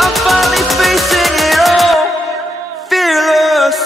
I'm finally facing it all, fearless.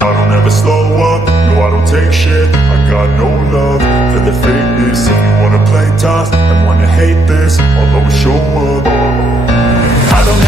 I don't ever slow up, no I don't take shit. I got no love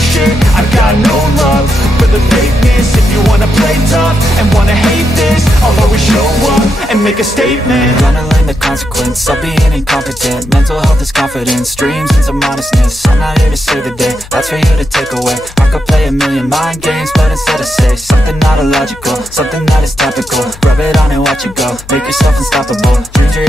shit. I got no love for the fakeness. If you wanna play tough and wanna hate this I'll always show up and make a statement. Gonna learn the consequence of being incompetent. Mental health is confidence, dreams into modestness. I'm not here to save the day, that's for you to take away. I could play a million mind games, but instead I say Something not illogical, something that is topical. Rub it on and watch it go, make yourself unstoppable. Dreams are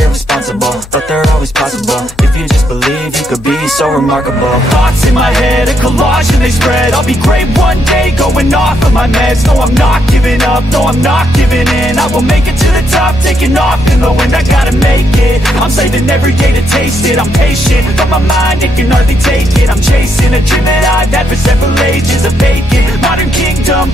irresponsible, but they're always possible. If you just believe, you could be so remarkable. Thoughts in my head, a collage and they spread. I'll be great one day, going off of my meds. No, I'm not giving up, no, I'm not giving in. I will make it to the top, taking off in the wind. I gotta make it, I'm saving every day to taste it. I'm patient, but my mind, it can hardly take it. I'm chasing a dream that I've had for several ages A vacant, modern kingdom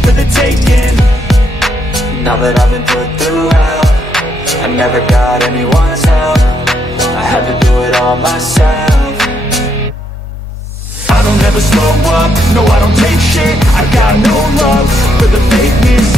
for the taking. Now that I've been put through hell, I never got anyone's help. I had to do it all myself. I don't ever slow up, no I don't take shit. I got no love for the fakeness